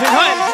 Amazing. Hey.